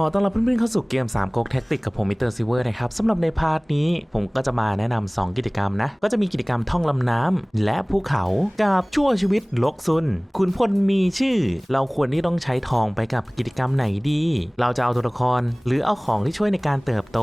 ขอต้อนรับเพื่อนๆเข้าสู่เกม3ก๊กแท็กติกกับผมมิเตอร์ซิเวอร์นะครับสำหรับในพาร์ทนี้ผมก็จะมาแนะนำ2กิจกรรมนะ ก็จะมีกิจกรรมท่องลำน้ำและภูเขากับชั่วชีวิตลกซุน คุณพลมีชื่อ เราควรที่ต้องใช้ทองไปกับกิจกรรมไหนดี เราจะเอาตัวละคร หรือเอาของที่ช่วยในการเติบโต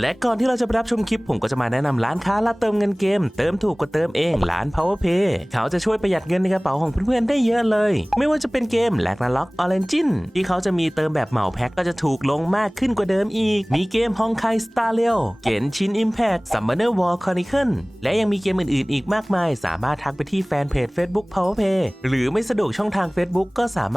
และก่อนที่เราจะไปรับชมคลิป ผมก็จะมาแนะนำร้านค้ารับเติมเงินเกม เติมถูกกว่าเติมเองร้าน PowerPay เขาจะช่วยประหยัดเงินในกระเป๋าของเพื่อนๆได้เยอะเลย ไม่ว่าจะเป็นเกมแลกนาล็อกออเรนจินที่เขาจะมีเติมแบบเหมาแพ็คก็จะถูถูกลงมากขึ้นกว่าเดิมอีก มีเกมฮองไคสตาร์เลียวเกนชินอิมแพคซัมเมอร์วอลคอนิเคิลและยังมีเกมอื่นๆ อีกมากมาย สามารถทักไปที่แฟนเพจ Facebook PowerPay หรือไม่สะดวกช่องทาง Facebook ก็สาม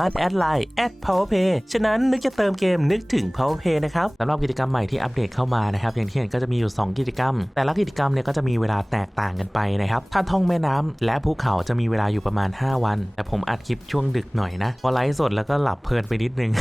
ารถแอดไลน์แอด @PowerPay ฉะนั้นนึกจะเติมเกมนึกถึง PowerPay นะครับสำหรับกิจกรรมใหม่ที่อัปเดตเข้ามานะครับอย่างที่เห็นก็จะมีอยู่ 2 กิจกรรม แต่ละกิจกรรมเนี่ยก็จะมีเวลาแตกต่างกันไปนะครับถ้าท่องแม่น้ำและภูเขาจะมีเวลาอยู่ประมาณ 5 วัน แต่ผมอัดคลิปช่วงดึกหน่อยนะพอไลฟ์สดแล้วก็หลับเพลินไปนิดนึง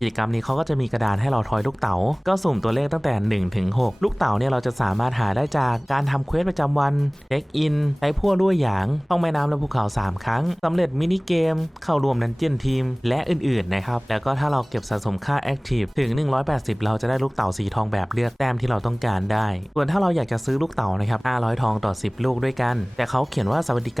กิจกรรมนี้เขาก็จะมีกระดานให้เราทอยลูกเต๋า ก็สุ่มตัวเลขตั้งแต่1ถึง6ลูกเต๋าเนี่ยเราจะสามารถหาได้จากการทำเควสประจำวันเช็คอินใช้พั่วด้วยหยาง ต้องแม่น้ำและภูเขา 3 ครั้งสำเร็จมินิเกม เข้ารวมดันเจียนทีม และอื่นๆนะครับ แล้วก็ถ้าเราเก็บสะสมค่าแอคทีฟถึง 180 เราจะได้ลูกเต๋าสีทองแบบเลือกแต้มที่เราต้องการได้ ส่วนถ้าเราอยากจะซื้อลูกเต๋านะครับ500 ทองต่อ 10 ลูกด้วยกัน แต่เขาเขียนว่าสวัสดิก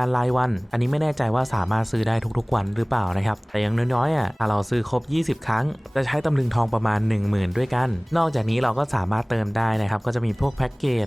ารรายวัน อันนี้ไม่แน่ใจว่าสามารถซื้อได้ทุกๆวันหรือเปล่านะครับแต่อย่างน้อยๆอะถ้าเราซื้อครบ 20 ครั้งจะใช้ตำลึงทองประมาณ 10,000 ด้วยกัน นอกจากนี้เราก็สามารถเติมได้นะครับ ก็จะมีพวกแพ็กเกจ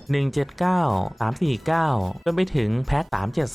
179 349 จนไปถึงแพ็ค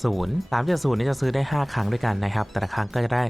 370 370นี่จะซื้อได้ 5 ครั้งด้วยกันนะครับ แต่ละครั้งก็จะได้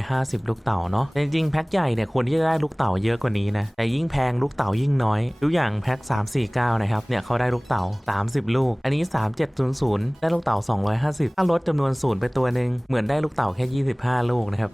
250 ลูกเต่าเนาะแต่จริงๆแพ็คใหญ่เนี่ยควรที่จะได้ลูกเต่าเยอะกว่านี้นะ แต่ยิ่งแพงลูกเต่ายิ่งน้อยดูอย่างแพ็ค349 นะครับ เนี่ยเขาได้ลูกเต่า 30 ลูก อันนี้ 3700 ได้ลูกเต่า 250 ถ้าลดจำนวนศูนย์ไปตัวหนึ่งเหมือนได้ลูกเต่าแค่ 25 ลูกนะครับ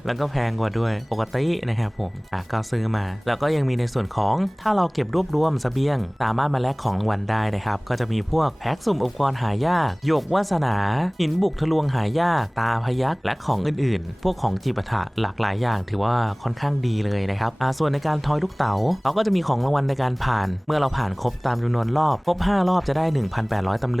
แล้วก็แพงกว่าด้วย ปกตินะครับผมอะก็ซื้อมา แล้วก็ยังมีในส่วนของถ้าเราเก็บรวบรวมเสบียง สามารถมาแลกของรางวัลได้นะครับ ก็จะมีพวกแพ็คสุ่มอุปกรณ์หายากหยกวาสนา หินบุกทะลวงหายาก ตาพยักและของอื่นๆ พวกของจิปาถะหลากหลายอย่างถือว่าค่อนข้างดีเลยนะครับอ่าส่วนในการทอยลูกเต๋าเราก็จะมีของรางวัลในการผ่าน เมื่อเราผ่านครบตามจำนวนรอบ ครบ 5 รอบจะได้ 1,800ตำ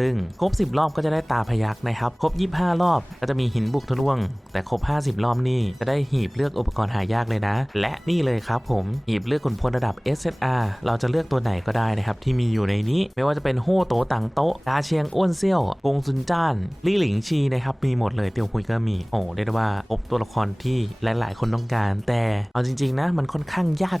ลึง ครบ 10 รอบก็จะได้ตาพยักนะครับ ครบ 25 รอบก็จะมีหินบุกทะลวง แต่ครบ 50 รอบนี่จะได้หีบเลือกอุปกรณ์หายากเลยนะและนี่เลยครับผมหีบเลือกขุนพลระดับ SSR เราจะเลือกตัวไหนก็ได้นะครับ ที่มีอยู่ในนี้ ไม่ว่าจะเป็นโฮโตตังโตกาเชียงอ้วนเซี่ยวกงซุนจ้านลี่หลิงชีนะครับมีหมดเลยเตียวคุยก็มีโอ้เรียกได้ว่าครบตัวละครที่หลาย ๆ คนต้องการ แต่เอาจริง ๆ นะ มันค่อนข้างยาก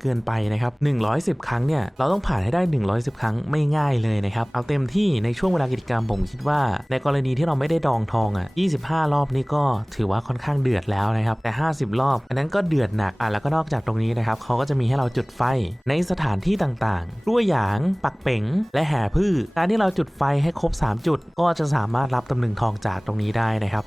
เกินไปนะครับ110 ครั้งเนี่ยเราต้องผ่านให้ได้ 110 ครั้งไม่ง่ายเลยนะครับเอาเต็มที่ในช่วงเวลากิจกรรมผมคิดว่า ในกรณีที่เราไม่ได้ดองทองอะ25 รอบนี่ก็ถือว่าค่อนข้างเดือดแล้วนะครับแต่ 50 รอบ อันนั้นก็เดือดหนักอะแล้วก็นอกจากตรงนี้นะครับเขาก็จะมีให้เราจุดไฟในสถานที่ต่างๆรั้วหยาง ปักเป๋ง และแห่พืชการที่เราจุดไฟให้ครบ 3 จุด ก็จะสามารถรับตำลึงทองจากตรงนี้ได้นะครับ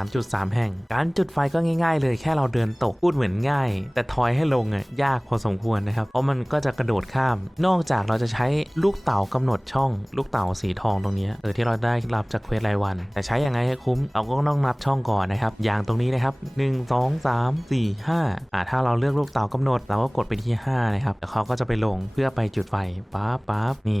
3จุด3แห่ง การจุดไฟก็ง่าย ๆ เลยแค่เราเดินตกพูดเหมือนง่าย แต่ทอยให้ลงอะยากพอสมควรนะครับเพราะมันก็จะกระโดดข้าม นอกจากเราจะใช้ลูกเต่ากำหนดช่อง ลูกเต่าสีทองตรงนี้เออที่เราได้รับจากเควสรายวัน แต่ใช้ยังไงให้คุ้มเราก็ต้องนับช่องก่อนนะครับอย่างตรงนี้นะครับ 1 2 3 4 5อ่าถ้าเราเลือกลูกเต่ากำหนด เราก็กดไปที่ 5 นะครับแล้วเขาก็จะไปลงเพื่อไปจุดไฟปั๊บปั๊บนี่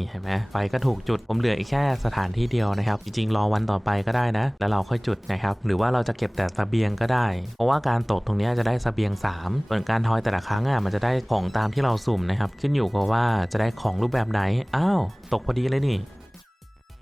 เห็นไหมไฟก็ถูกจุดผมเหลืออีกแค่สถานที่เดียวนะครับ จริงๆ รอวันต่อไปก็ได้นะ แล้วเราค่อยจุดนะครับ หรือว่าเราจะเก็บแต่สเบียงก็ได้ เพราะว่าการตกตรงนี้จะได้สเบียง 3 ส่วนการทอยแต่ละครั้งอะมันจะได้ของตามที่เราสุ่มนะครับ ขึ้นอยู่กับว่าจะได้ของรูปแบบไหน อ้าว ตกพอดีเลยนี่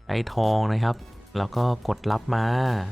ไอทองนะครับ แล้วก็กดรับมา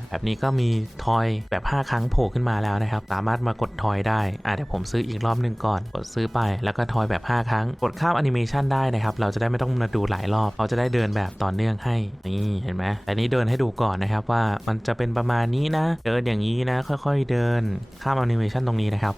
แบบนี้ก็มีทอยแบบ 5 ครั้งโผล่ขึ้นมาแล้วนะครับ สามารถมากดทอยได้อะเดี๋ยวผมซื้ออีกรอบหนึ่งก่อน กดซื้อไป แล้วก็ทอยแบบ 5 ครั้ง กดข้ามแอนิเมชันได้นะครับ เราจะได้ไม่ต้องมาดูหลายรอบ เราจะได้เดินแบบต่อเนื่องให้ นี่เห็นไหมแต่นี้เดินให้ดูก่อนนะครับว่ามันจะเป็นประมาณนี้นะ เดินอย่างนี้นะ ค่อยๆเดิน ข้ามแอนิเมชันตรงนี้นะครับ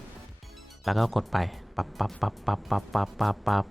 แล้วก็กดไปปับปับปับปับปับปับปับปับ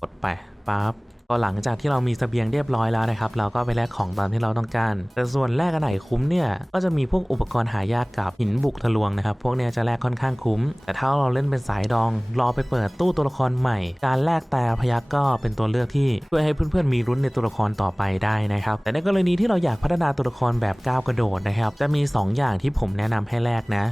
กดไปปั๊บ ก็หลังจากที่เรามีเสบียงเรียบร้อยแล้วนะครับ เราก็ไปแลกของตามที่เราต้องการ แต่ส่วนแลกอันไหนคุ้มเนี่ย ก็จะมีพวกอุปกรณ์หายากกับหินบุกทะลวงนะครับ พวกเนี้ยจะแลกค่อนข้างคุ้ม แต่ถ้าเราเล่นเป็นสายดอง รอไปเปิดตู้ตัวละครใหม่ การแลกแต่พยักก็เป็นตัวเลือกที่ช่วยให้เพื่อนๆมีรุ้นในตัวละครต่อไปได้นะครับ แต่ในกรณีที่เราอยากพัฒนาตัวละครแบบก้าวกระโดดนะครับ จะมี 2 อย่างที่ผมแนะนำให้แลกนะ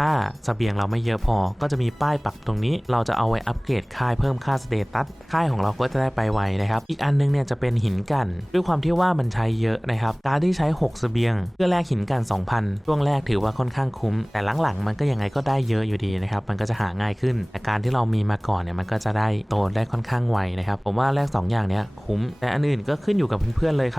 ถ้าเสบียงเราไม่เยอะพอ ก็จะมีป้ายปักตรงนี้ เราจะเอาไว้อัปเกรดค่ายเพิ่มค่าสเตตัสค่ายของเราก็จะได้ไปไวนะครับอีกอันอันนึงเนี่ยจะเป็นหินกัน ด้วยความที่ว่ามันใช้เยอะนะครับ การที่ใช้ 6 เสบียง เพื่อแลกหินกัน 2,000 ช่วงแรกถือว่าค่อนข้างคุ้ม แต่หลังๆมันก็ยังไงก็ได้เยอะอยู่ดีนะครับ มันก็จะหาง่ายขึ้น แต่การที่เรามีมาก่อนเนี่ยมันก็จะได้โตได้ค่อนข้างไวนะครับ ผมว่าแลก2อย่างเนี้ยคุ้ม แต่อันอื่นก็ขึ้นอยู่กับเพื่อนๆเลยค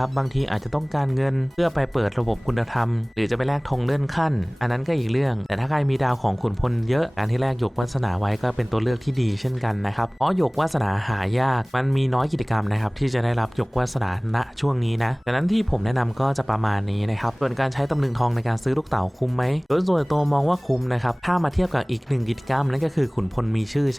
รับ บางทีอาจจะต้องการเงินเพื่อไปเปิดระบบคุณธรรม หรือจะไปแลกธงเลื่อนขั้น อันนั้นก็อีกเรื่อง แต่ถ้าใครมีดาวของขุนพลเยอะ การที่แลกหยกวาสนาไว้ก็เป็นตัวเลือกที่ดีเช่นกันนะครับ เพราะหยกวาสนาหายาก มันมีน้อยกิจกรรมนะครับที่จะได้รับยกวาสนาณช่วงนี้นะดังนั้นที่ผมแนะนำก็จะประมาณนี้นะครับส่วนการใช้ตำลึงทองในการซื้อลูกเต๋าคุ้มไหมโดยส่วนตัวมองว่าคุ้มนะครับถ้ามาเทียบกับอีกหนึ่งกิจกรรมนั่นก็คือขุนพลมีชื่อใ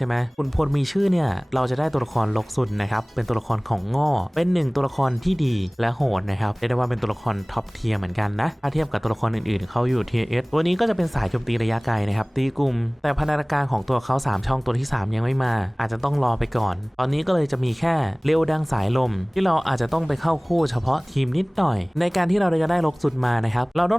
ช่ไหมขุนพลมีชื่อเนี่ยเราจะได้ตัวละครลกสุดนะครับเป็นตัวละครของง่อ เป็นหนึ่งตัวละครที่ดีและโหดนะครับเรียกได้ว่าเป็นตัวละครท็อปเทียร์เหมือนกันนะถ้าเทียบกับตัวละครอื่นๆ เขาอยู่เทียร์เอสตัวนี้ก็จะเป็นสายโจมตีระยะไกลนะครับตีกลุ่ม แต่พันธนาการของตัวเขา3ช่องตัวที่ 3 ยังไม่มา อาจจะต้องรอไปก่อน ตอนนี้ก็เลยจะมีแค่เร็วดังสายลมที่เราอาจจะต้องไปเข้าคู่เฉพาะทีมนิดหน่อย ในการที่เราจะได้ลกสุดมานะครับ เราต้อ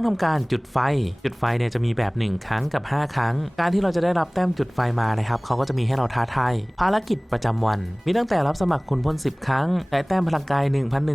งทำการจุดไฟ จุดไฟเนี่ยจะมีแบบ 1 ครั้งกับ 5 ครั้ง การที่เราจะได้รับแต้มจุดไฟมานะครับเขาก็จะมีให้เราท้าทายภารกิจประจำวัน มีตั้งแต่รับสมัครคุณพล 10 ครั้งได้แต้มพลังกาย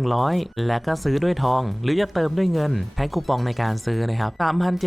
1,100 และก็ซื้อด้วยทอง หรือจะเติมด้วยเงินใช้คูปองในการซื้อนะครับ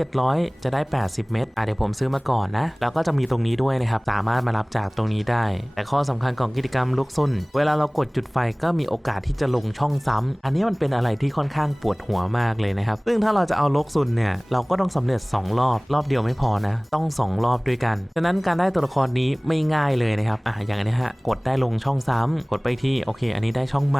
3,700 จะได้ 80 เม็ดอะเดี๋ยวผมซื้อมาก่อนนะ แล้วก็จะมีตรงนี้ด้วยนะครับสามารถมารับจากตรงนี้ได้ แต่ข้อสำคัญของกิจกรรมลุกซุนเวลาเรากดจุดไฟก็มีีโอกาสที่จะลงช่องซ้ำอันนี้มันเป็นอะไรที่ค่อนข้างปวดหัวมากเลยนะครับ ซึ่งถ้าเราจะเอาลกซุนเนี่ยเราก็ต้องสำเร็จ 2 รอบรอบเดียวไม่พอนะ ต้อง 2 รอบด้วยกันฉะนั้นการได้ตัวละครนี้ไม่ง่ายเลยนะครับอะอย่างอันนี้ฮะกดได้ลงช่องซ้ำกดไปที่โอเค อันนี้ได้ช่องให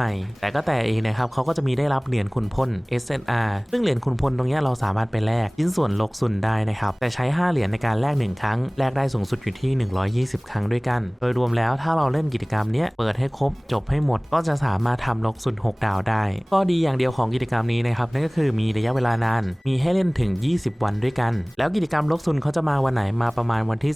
ม่ แต่ก็แต่เองนะครับเขาก็จะมีได้รับเหรียญคุณพล SNR ซึ่งเหรียญคุณพลตรงเนี้ยเราสามารถไปแลกชิ้นส่วนลกซุนได้นะครับแต่ใช้ 5 เหรียญในการแลก1ครั้งแลกได้สูงสุดอยู่ที่ 120 ครั้งด้วยกัน โดยรวมแล้วถ้าเราเล่นกิจกรรมนี้เปิดให้ครบจบให้หมดก็จะสามารถทำลกซุน6ดาวได้ ก็ดีอย่างเดียวของกิจกรรมนี้นะครับนั่นก็คือมีระยะเวลานาน มีให้เล่นถึง 20 วันด้วยกัน แล้วกิจกรรมลกซุนเขาจะมาวันไหนมาประมาณวันที่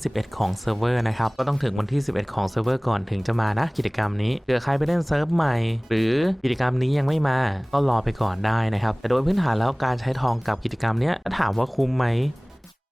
11 ของเซิร์ฟเวอร์นะครับก็ต้องถึงวันที่ 11 ของเซิร์ฟเวอร์ก่อนถึงจะมานะกิจกรรมนี้เผื่อใครไปเล่นเซิร์ฟใหม่ หรือกิจกรรมนี้ยังไม่มาก็รอไปก่อนได้นะครับแต่โดยพื้นฐานแล้วการใช้ทองกับกิจกรรมเนี้ยถ้าถามว่าคุ้มไหม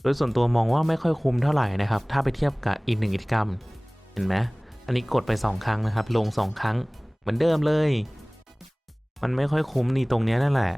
โดยส่วนตัวมองว่าไม่ค่อยคุ้มเท่าไหร่นะครับถ้าไปเทียบกับอีกหนึ่งกิจกรรม เห็นไหมอันนี้กดไป 2 ครั้งนะครับลง 2 ครั้ง เหมือนเดิมเลย มันไม่ค่อยคุ้มนี่ตรงนี้นั่นแหละ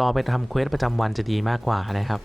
รอไปทำเควสประจำวันจะดีมากกว่านะครับ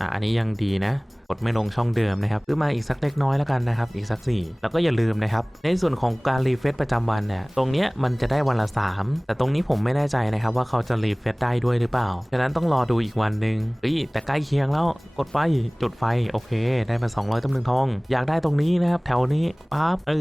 อะอันนี้ยังดีนะ ดไม่ลงช่องเดิมนะครับซื้อมาอีกสักเล็กน้อยแล้วกันนะครับอีกสัก 4 แล้วก็อย่าลืมนะครับในส่วนของการรีเฟซประจำวันเนี่ยตรงเนี้ยมันจะได้วันละ 3 แต่ตรงนี้ผมไม่แน่ใจนะครับว่าเขาจะรีเฟซได้ด้วยหรือเปล่าฉะนั้นต้องรอดูอีกวันหนึ่งเฮ้ยแต่ใกล้เคียงแล้วกดไปจุดไฟโอเค ได้มา 200ตำลึงทอง อยากได้ตรงนี้นะครับแถวนี้ปั๊บเอ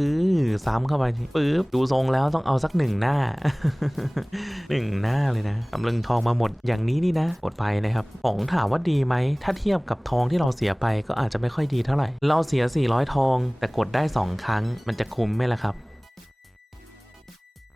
อซ้ำเข้าไปปึ๊บดูทรงแล้วต้องเอาสักหนึ่งหน้าหนึ่งหน้าเลยนะตำลึงทองมาหมดอย่างนี้นี่นะกดไปนะครับของถามว่าดีไหมถ้าเทียบกับทองที่เราเสียไปก็อาจจะไม่ค่อยดีเท่าไหร่ เราเสีย 400 ทอง แต่กดได้ 2 ครั้ง มันจะคุ้มไหมล่ะครับ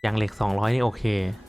อย่างเหล็ก 200 นี่โอเค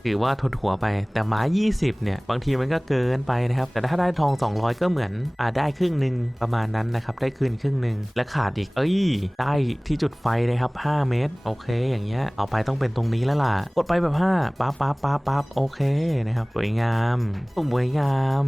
ถือว่าทดหัวไป แต่ไม้20 เนี่ย บางทีมันก็เกินไปนะครับ แต่ถ้าได้ทอง 200 ก็เหมือนอ่าได้ครึ่งหนึ่งประมาณนั้นนะครับ ได้คืนครึ่งหนึ่งและขาดอีก เอ้ย ได้ที่จุดไฟนะครับ 5 เมตร โอเค อย่างเงี้ย เอาไปต้องเป็นตรงนี้แล้วล่ะ กดไปแบบ 5ปั๊บปั๊บปั๊บปั๊บโอเคนะครับ สวยงามสวยงาม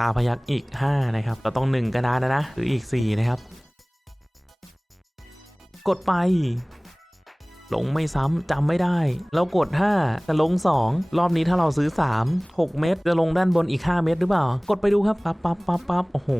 ตาพยักอีก 5 นะครับ เราต้อง 1กระดานนะนะ หรืออีก 4 นะครับ กดไป ลงไม่ซ้ำจำไม่ได้ เรากด 5 แต่ลง 2 รอบนี้ถ้าเราซื้อ 3 6 เม็ดจะลงด้านบนอีก 5 เม็ดหรือเปล่า กดไปดูครับปั๊บปั๊บปั๊บปั๊บโอ้โห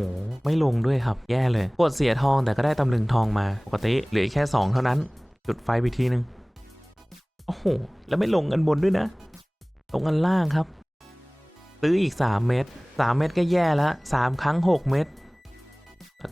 ไม่ลงด้วยครับ แย่เลย กดเสียทองแต่ก็ได้ตำลึงทองมา ปกติเหลือแค่ 2 เท่านั้น จุดไฟไปทีนึงโอ้โห แล้วไม่ลงอันบนด้วยนะ ลงอันล่างครับ ซื้ออีก 3 เม็ด3เม็ดก็แย่แล้ว3ครั้ง 6 เม็ด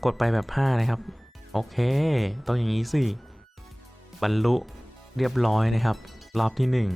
กดไปแบบ 5 นะครับ โอเค ต้องอย่างนี้สิบรรลุ เรียบร้อยนะครับ รอบที่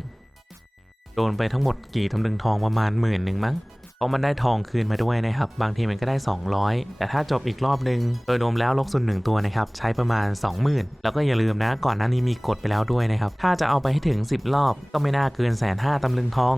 1 โดนไปทั้งหมดกี่ตำลึงทองประมาณหมื่นหนึ่งมั้งเพราะมันได้ทองคืนมาด้วยนะครับ บางทีมันก็ได้ 200 แต่ถ้าจบอีกรอบหนึ่งโดยรวมแล้วลกส่วนหนึ่งตัวนะครับ ใช้ประมาณ 20,000 แล้วก็อย่าลืมนะ ก่อนหน้านี้มีกดไปแล้วด้วยนะครับ ถ้าจะเอาไปให้ถึง 10 รอบ ก็ไม่น่าเกินแสนห้าตำลึงทอง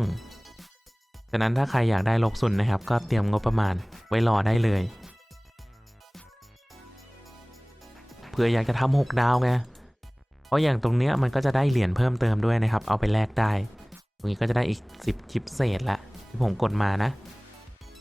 ฉะนั้นถ้าใครอยากได้ลกสุนนะครับ ก็เตรียมงบประมาณไว้รอได้เลยเผื่ออยากจะทำหกดาวไง อย่างตรงเนี้ยมันก็จะได้เหรียญเพิ่มเติมด้วยนะครับ เอาไปแลกได้ ตรงนี้ก็จะได้อีก 10ชิปเศษละที่ผมกดมานะ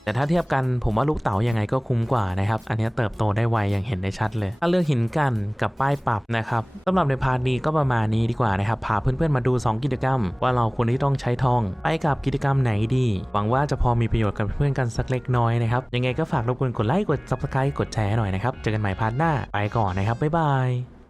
แต่ถ้าเทียบกันผมว่าลูกเต๋ายังไงก็คุ้มกว่านะครับ อันนี้เติบโตได้ไวอย่างเห็นได้ชัดเลย ถ้าเลือกหินกันกับป้ายปรับนะครับสำหรับในพาร์ทนี้ก็ประมาณนี้ดีกว่านะครับ พาเพื่อนๆมาดู 2 กิจกรรม ว่าเราควรที่ต้องใช้ทอง ไปกับกิจกรรมไหนดี หวังว่าจะพอมีประโยชน์กับเพื่อนๆกันสักเล็กน้อยนะครับ ยังไงก็ฝากรบกวนกดไลค์ กด subscribe กดแชร์หน่อยนะครับ เจอกันใหม่พาร์ทหน้า ไปก่อนนะครับ บ๊ายบาย